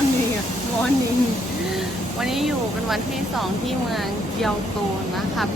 morning อะ morning วันนี้อยู่เป็นวันที่สองที่เมืองเกียวโตนะครับ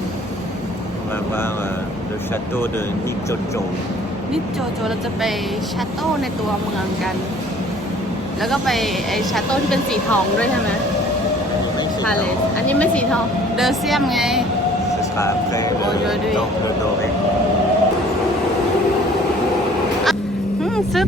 On va voir euh, le château de Nichocho. นี่โจโจเราจะไปชัตโต้ในตัวเมืองกัน แล้วก็ไปไอชัตโต้ที่เป็นสีทองด้วยใช่ไหมพาเลสอันนี้ไม่สีทอง เดอร์เซียมไง Ce sera après Aujourd'hui. le temple doré.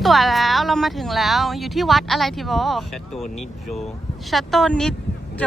ตั๋วแล้วเรามาถึงแล้ว อยู่ที่วัดอะไรทีโบชาโตนิโจชาโตนิโจ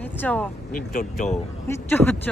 นิโจนิโจโจนิโจโจ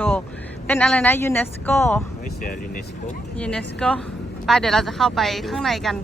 เป็นอะไรนะยูเนสโกไม่ใช่ยูเนสโกยูเนสโกไปเดี๋ยวเราจะเข้าไปข้างในกัน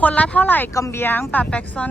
คนละเท่าไหร่กอมเบียงปาแป็กซอน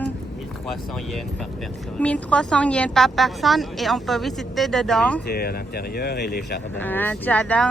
1300 yens par personne. 1300 yens par personne et on peut visiter dedans. Visiter l'intérieur et les jardins. Ah, jardin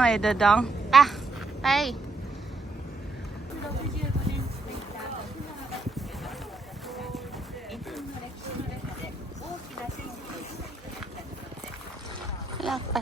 100%.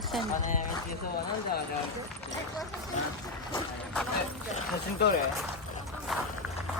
대충도 래.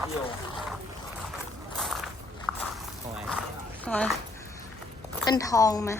이 요. ยสวย.เป็นทองไหม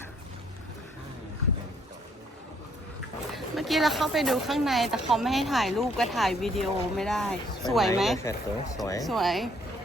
เมื่อกี้เราเข้าไปดูข้างในแต่เขาไม่ให้ถ่ายรูปก็ถ่ายวิดีโอไม่ได้ สวยไหม สวย สวย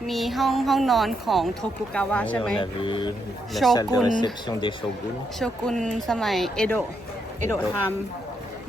มีห้องห้องนอนของโทกุกาวะ Oui, ใช่ไหม on a vu la salle de Shogun. réception des shoguns. โชกุนสมัยเอโดะ เอโดะไทม์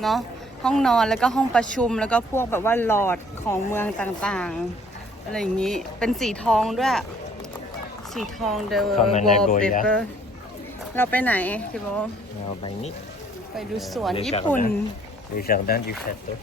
เนาะ ห้องนอนแล้วก็ห้องประชุมแล้วก็พวกแบบว่าหลอดของเมืองต่างๆ อะไรอย่างนี้ เป็นสีทองด้วย สีทองเดอะ Comme un วอล Nagoya เปเปอร์ เราไปไหนพี่โบ Alors, bah, ni- ไปดูสวน Les ญี่ปุ่น jardins. Les jardins du château.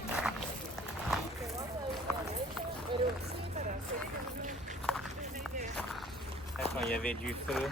avait du feu.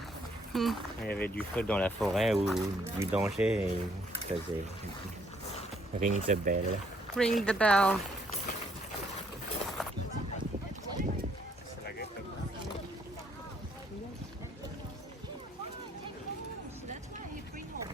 Hmm. Il y avait du feu dans la forêt ou du danger et faisait ring the bell. Ring the bell.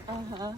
Uh -huh.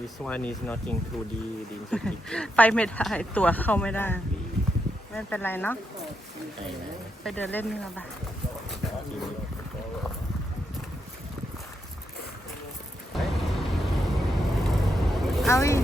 This one is not included in the ticket. ไปไม่ได้ตั๋วเข้าไม่ได้ไม่เป็นไรเนาะไปเดินเล่นนี่ละบ่ะเอาอีก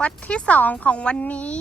วัดที่สองของวันนี้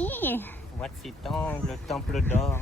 Wat Sitang, le temple d'or,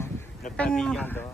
le Ben- pavillon d'or.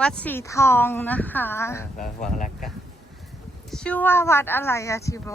วัดสีทองนะคะ On va voir la carte. ชื่อว่าวัดอะไรอะชิโบ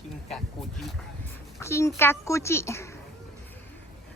Kinkakuji. คิงกากุจิ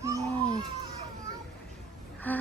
นี่ฮ่า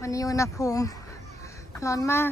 วันนี้อุณหภูมิ ร้อนมาก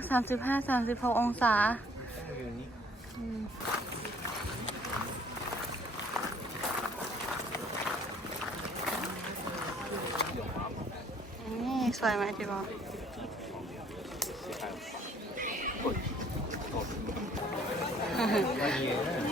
35-36 องศานี่สวยไหมจิโบ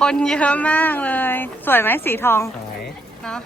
คนเยอะมากเลย สวยไหมสีทอง Ouais. เนาะ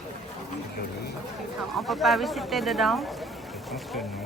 Joli. สีทองเอาปะปาวิสิเตเดดอง Fonctionnement.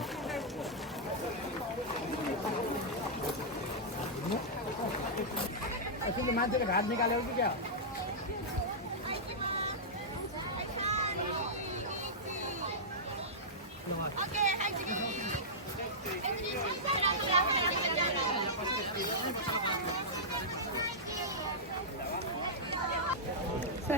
ส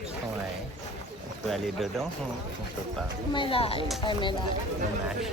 Ouais. On peut aller dedans ou on peut pas Mais là, mais là. Dommage.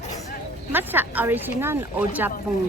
ปไม่ได้ Dommage. Oups. มัทฉะออริจินัลโอจาปุง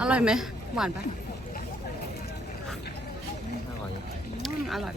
อร่อยไหม หวานปะ Ah, ouais. อืมอร่อย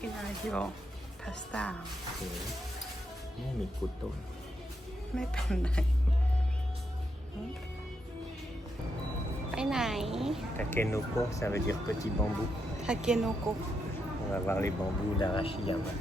กินอะไรที่บอกพาสต้า Mmh, mes couteaux. ไม่เป็นไรไปไหน Takenoko, ça veut dire petit bambou. ทาเกโนโกะ On va voir les bambous d'Arashiyama.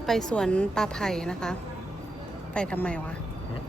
จะไปสวนปลาไผ่นะคะ ไปทำไมวะหืม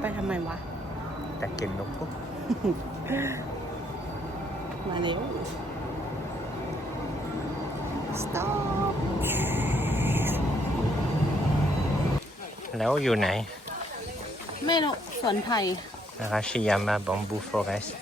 ไปทำไมวะ Takenoko. มาเร็ว stop แล้วอยู่ไหน ไม่รู้สวนไผ่ Arashiyama Bamboo Forest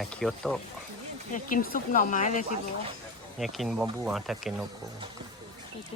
à Kyoto. อยากกินซุปหน่อไม้เลยสิโบ Il y a qu'une bambou en Takenoko. อยากกิ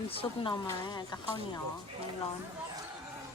นซุปหน่อไม้อะกับข้าวเหนียวมันร้อน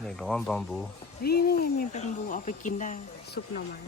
Les grands bambous. นี่นี่ไงมีเป็นบูเอาไปกินได้ซุปหน่อไม้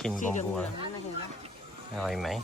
Qu'une สีเหลือง bambou. ๆ hein. นั่นนะเห็นปะ Alors, il m'a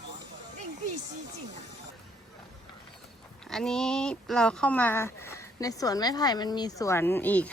อันนี้เราเข้ามาในสวนไม้ไผ่มันมีสวนอีก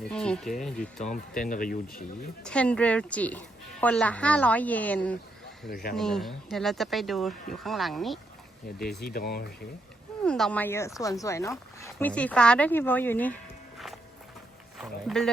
les Mm. tickets du temple Tenryuji, เทนเรจิคนละ 500 เยน le นี่ jardin. เดี๋ยวเราจะไปดูอยู่ข้างหลังนี้ Il y a des hydrangées. อืมดอกไม้เยอะสวนสวยเนาะ มีสีฟ้าด้วยที่โบอยู่นี่ Ouais. เบล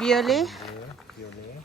วิโอเล Bleu, violet.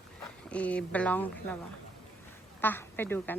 เอบลองแล้ววะปะไปดูกัน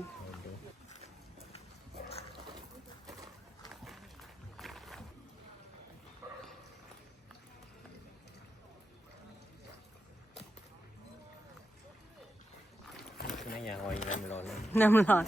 Maintenant, il y a un royaume Lolo. น้ำร้อน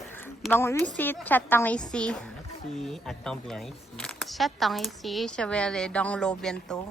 บองวิซิตชัดตังอีซี Merci. Attends bien ici. J'attends ici, je vais aller dans l'eau bientôt.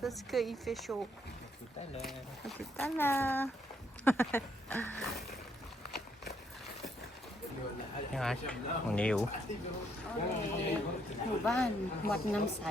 Parce qu'il fait chaud. Tout à l'heure. À tout à l'heure. Ouais. On est où หมู่บ้านวัดน้ำใส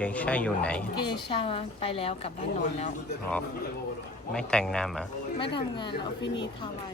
Geisha อยู่ไหนเกชาไปแล้วกลับบ้านนอนแล้วอ๋อไม่แต่งหน้ามาไม่ทำงานเอาฟินีทำไว้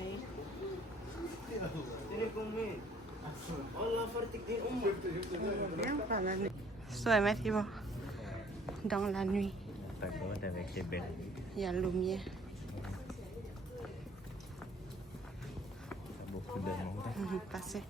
สวยไหมที่บอก Dans la nuit, Pagode avec les belles nuits. il y a lumière. Il y a beaucoup de monde. Mhm, Passez.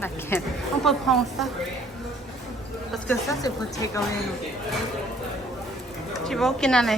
Laquelle On peut prendre ça. Parce que ça, c'est pour take away. ชิโบกินอะไร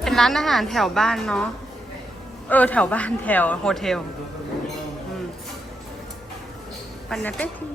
เป็นร้านอาหารแถวบ้านเนาะ เออ แถวบ้านแถวโฮเทลปันนาเปที